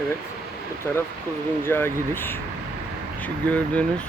Evet. Bu taraf Kuzguncağa gidiş. Şu gördüğünüz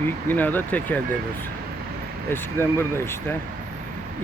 büyük binada tekel devir. Eskiden burada işte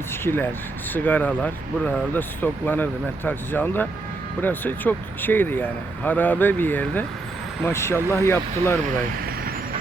içkiler, sigaralar buralarda stoklanırdı. Ben taksicamda burası çok şeydi yani harabe bir yerde. Maşallah yaptılar burayı.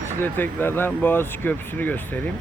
Size tekrardan Boğaziçi Köprüsü'nü göstereyim.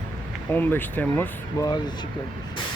15 Temmuz Boğaziçi Köprüsü.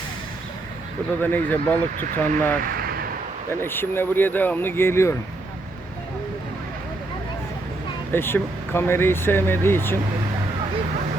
Burada da ne güzel balık tutanlar. Ben eşimle buraya devamlı geliyorum. Eşim kamerayı sevmediği için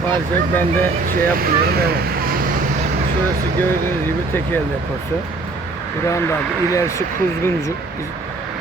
maalesef ben de şey yapmıyorum. Evet. Şurası gördüğünüz gibi tekel deposu. Buranın da ilerisi Kuzguncuk.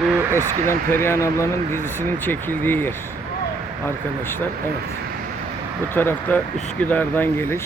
Bu eskiden Perihan ablanın dizisinin çekildiği yer. Arkadaşlar evet. Bu tarafta Üsküdar'dan geliş.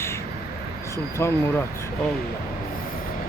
Sultan Murat. Allah.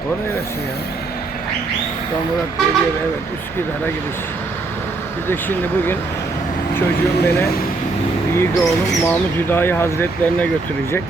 O neresi ya? Sultan Murat geliyor evet Üsküdar'a gidiş. Bir de şimdi bugün çocuğum beni büyük oğlum Mahmut Hüdayi Hazretlerine götürecek.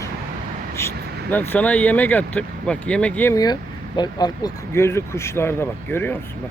Lan sana yemek attık. Bak yemek yemiyor. Bak aklı gözü kuşlarda bak. Görüyor musun bak.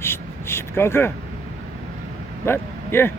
Şşt, şşt kanka. Lan ye.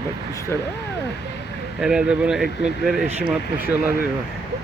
bak kuşlar. Aa, herhalde buna ekmekleri eşim atmış olabilir bak.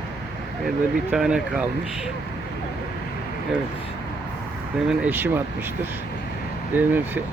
Evde bir tane kalmış. Evet. Demin eşim atmıştır. Demin Fe-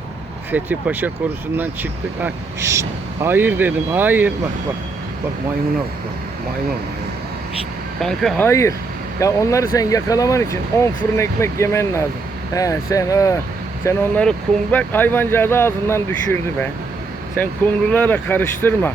Fethi Paşa korusundan çıktık. Ha, şşt, hayır dedim. Hayır. Bak bak. Bak maymuna bak. bak. Maymun maymun. Şşt, kanka hayır. Ya onları sen yakalaman için 10 fırın ekmek yemen lazım. He sen ha, sen onları kum bak hayvancağız ağzından düşürdü be. Sen kumrularla karıştırma.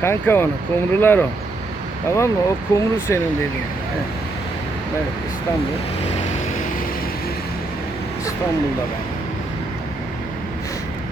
Kanka onu kumrular o. Tamam mı? O kumru senin dediğin. He. Evet İstanbul. İstanbul'da ben.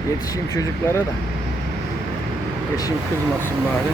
Yetişeyim çocuklara da. Eşim kızmasın bari.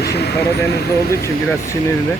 Eşim Karadeniz'de olduğu için biraz sinirli.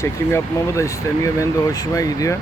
Çekim yapmamı da istemiyor. Ben de hoşuma gidiyor.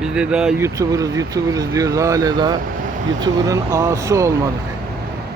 Biz de daha YouTuber'ız, YouTuber'ız diyoruz. Hala daha YouTuber'ın ağası olmadık.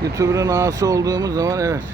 YouTuber'ın ağası olduğumuz zaman evet.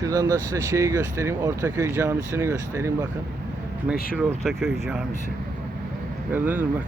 Şuradan da size şeyi göstereyim. Ortaköy Camisi'ni göstereyim bakın. Meşhur Ortaköy Camisi. Gördünüz mü bak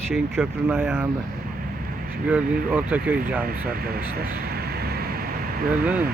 şeyin köprünün ayağında. Şu gördüğünüz Ortaköy Camisi arkadaşlar. Gördünüz mü?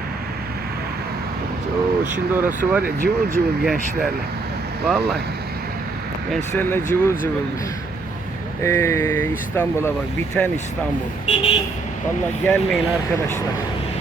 Oo, şimdi orası var ya cıvıl cıvıl gençlerle. Vallahi gençlerle cıvıl cıvıldır. Ee, İstanbul'a bak biten İstanbul. Vallahi gelmeyin arkadaşlar.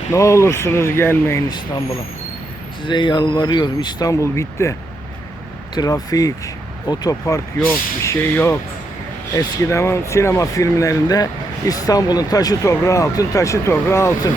Ne olursunuz gelmeyin İstanbul'a. Size yalvarıyorum İstanbul bitti. Trafik, otopark yok, bir şey yok. Eskiden sinema filmlerinde İstanbul'un taşı toprağı altın, taşı toprağı altın.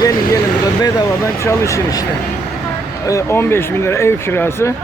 Gelin gelin burada bedavadan çalışın işte. Ee, 15 bin lira ev kirası.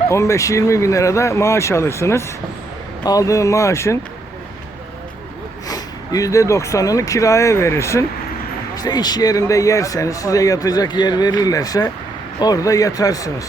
15-20 bin lira da maaş alırsınız. Aldığın maaşın %90'ını kiraya verirsin. İşte iş yerinde yerseniz, size yatacak yer verirlerse orada yatarsınız.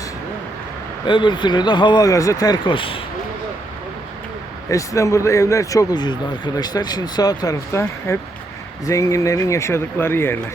Öbür türlü de hava gazı terkos. Eskiden burada evler çok ucuzdu arkadaşlar. Şimdi sağ tarafta hep zenginlerin yaşadıkları yerler.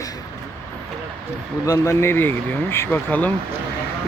Buradan da nereye gidiyormuş? Bakalım.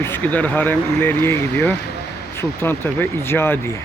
Üsküdar Harem ileriye gidiyor. Sultantepe İcadiye.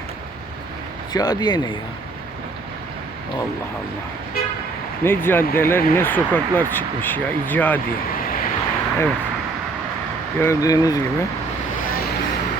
İcadiye ne ya? Allah Allah. Ne caddeler ne sokaklar çıkmış ya. İcadiye. Evet. Gördüğünüz gibi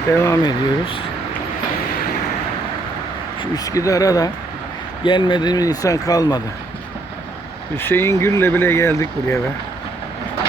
devam ediyoruz. Üsküdar'a da gelmediğimiz insan kalmadı. Hüseyin Gül'le bile geldik buraya be.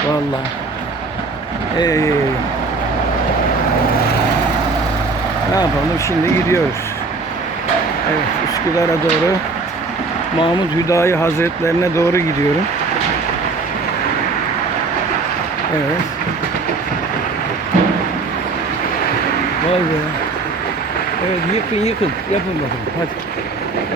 Vallahi. Ey. Ne yapalım şimdi gidiyoruz. Evet Üsküdar'a doğru Mahmut Hüdayi Hazretlerine doğru gidiyorum. Evet. Vay be. Evet yıkın yıkın. Yapın bakalım. Hadi.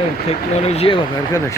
Evet teknolojiye bak arkadaş.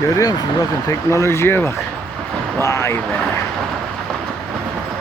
Görüyor musun? Bakın teknolojiye bak. Vay be.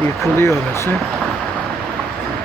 Yıkılıyor orası.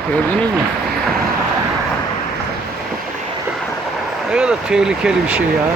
Gördünüz mü? Ne kadar tehlikeli bir şey ya.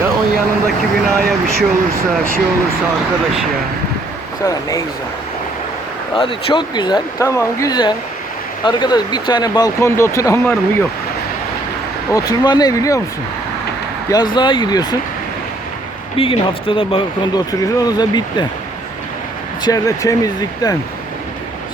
Ya onun yanındaki binaya bir şey olursa, şey olursa arkadaş ya. Sana ne güzel. Hadi çok güzel. Tamam güzel. Arkadaş bir tane balkonda oturan var mı? Yok. Oturma ne biliyor musun? Yazlığa gidiyorsun. Bir gün haftada balkonda oturuyorsun. Orada da bitti. İçeride temizlikten,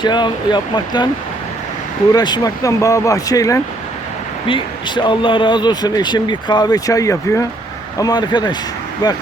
şey yapmaktan, uğraşmaktan bağ bahçeyle bir işte Allah razı olsun eşim bir kahve çay yapıyor. Ama arkadaş bak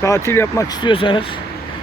tatil yapmak istiyorsanız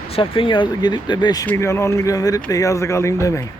sakın yaz, gidip de 5 milyon 10 milyon verip de yazlık alayım demeyin.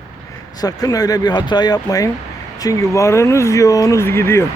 Sakın öyle bir hata yapmayın. Çünkü varınız yoğunuz gidiyor.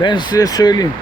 Ben size söyleyeyim.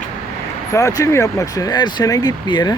Tatil mi yapmak istiyorsun? Her sene git bir yere.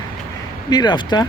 Bir hafta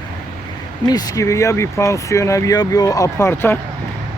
mis gibi ya bir pansiyona ya bir o aparta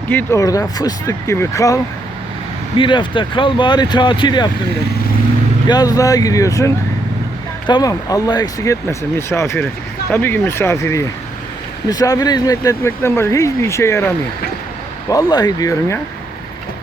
git orada fıstık gibi kal. Bir hafta kal bari tatil yaptın de. Yazlığa gidiyorsun. Tamam Allah eksik etmesin misafiri. Tabii ki misafiriyi. Misafire hizmet etmekten başka hiçbir işe yaramıyor. Vallahi diyorum ya.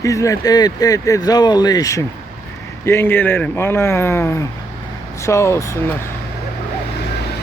Hizmet et et et zavallı eşim. Yengelerim ana sağ olsunlar.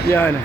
Yani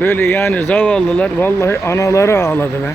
böyle yani zavallılar vallahi anaları ağladı be.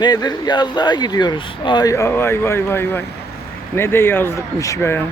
Nedir? Yazlığa gidiyoruz. Ay ay vay vay vay vay. Ne de yazlıkmış be.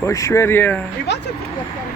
Boş ver ya.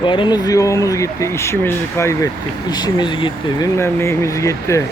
Varımız yoğumuz gitti, işimizi kaybettik, işimiz gitti, bilmem neyimiz gitti.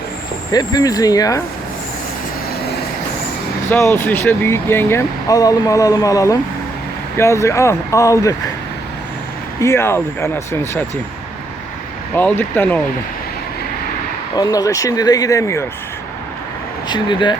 Hepimizin ya. Sağ olsun işte büyük yengem alalım alalım alalım. Yazdık al aldık. İyi aldık anasını satayım. Aldık da ne oldu? Ondan sonra şimdi de gidemiyoruz. Şimdi de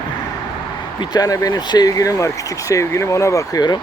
bir tane benim sevgilim var, küçük sevgilim ona bakıyorum.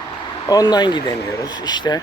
Ondan gidemiyoruz işte.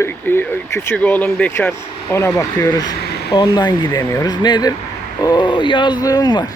E, Küçük oğlum bekar ona bakıyoruz. Ondan gidemiyoruz. Nedir? O yazlığım var.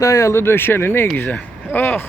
Dayalı döşeli ne güzel. Oh.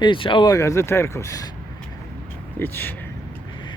Hiç hava gazı terkos. Hiç.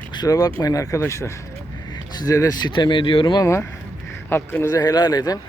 Kusura bakmayın arkadaşlar. Size de sitem ediyorum ama hakkınızı helal edin.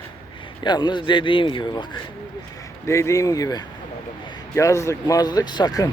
Yalnız dediğim gibi bak. Dediğim gibi. Yazlık mazlık sakın.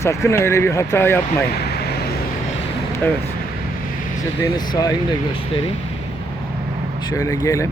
Sakın öyle bir hata yapmayın. Evet. Size deniz sahilini de göstereyim. Şöyle gelin.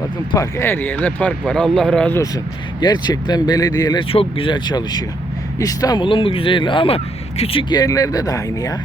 Bakın park. Her yerde park var. Allah razı olsun. Gerçekten belediyeler çok güzel çalışıyor. İstanbul'un bu güzelliği ama küçük yerlerde de aynı ya.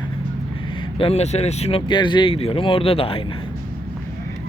Ben mesela Sinop Gerze'ye gidiyorum. Orada da aynı.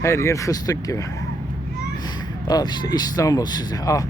Her yer fıstık gibi. Al işte İstanbul size. Al.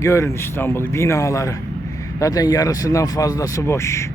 Görün İstanbul'u. Binaları. Zaten yarısından fazlası boş.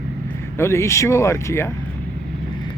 Ne de işi mi var ki ya?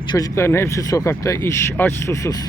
Çocukların hepsi sokakta iş aç susuz.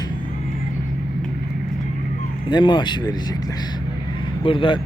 Ne maaşı verecekler? Burada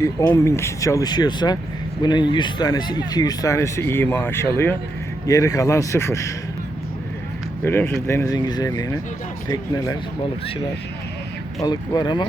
bir 10 bin kişi çalışıyorsa bunun 100 tanesi 200 tanesi iyi maaş alıyor. Geri kalan sıfır. Görüyor musunuz denizin güzelliğini? Tekneler, balıkçılar. Balık var ama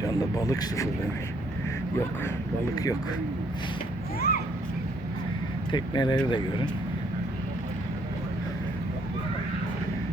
şu anda balık sıfır demek. Yok, balık yok. Tekneleri de görün.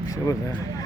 İşte burada.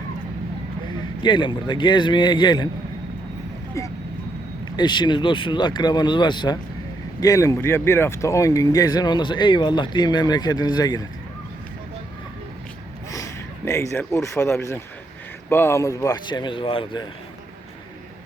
Gelin burada gezmeye gelin. Eşiniz, dostunuz, akrabanız varsa gelin buraya bir hafta, on gün gezin. Ondan sonra eyvallah deyin memleketinize gidin. Ne güzel Urfa'da bizim bağımız, bahçemiz vardı.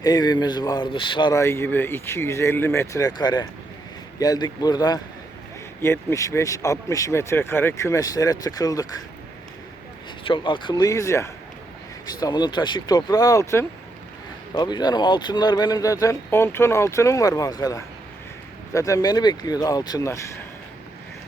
Evimiz vardı, saray gibi 250 metrekare. Geldik burada 75-60 metrekare kümeslere tıkıldık. Çok akıllıyız ya. İstanbul'un taşık toprağı altın. Tabii canım altınlar benim zaten 10 ton altınım var bankada. Zaten beni bekliyordu altınlar.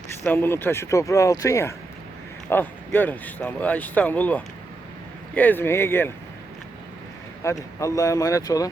İstanbul'un taşı toprağı altın ya. Al görün İstanbul. Ha, İstanbul bu. Gezmeye gelin. Hadi Allah'a emanet olun.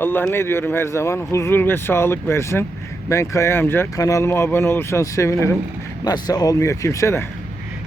Allah ne diyorum her zaman? Huzur ve sağlık versin. Ben Kaya amca. Kanalıma abone olursanız sevinirim. Nasılsa olmuyor kimse de.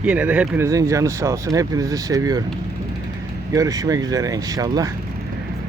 Yine de hepinizin canı sağ olsun. Hepinizi seviyorum. Görüşmek üzere inşallah.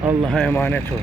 Allah'a emanet olun.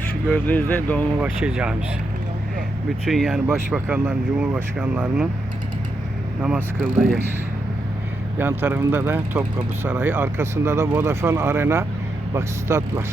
Şu gördüğünüz de Dolmabahçe Camisi. Bütün yani başbakanların, cumhurbaşkanlarının namaz kıldığı yer. Yan tarafında da Topkapı Sarayı. Arkasında da Vodafone Arena. Bak stat var.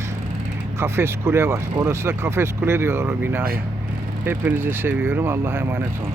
Kafes Kule var. Orası da Kafes Kule diyorlar o binaya. Hepinizi seviyorum. Allah'a emanet olun.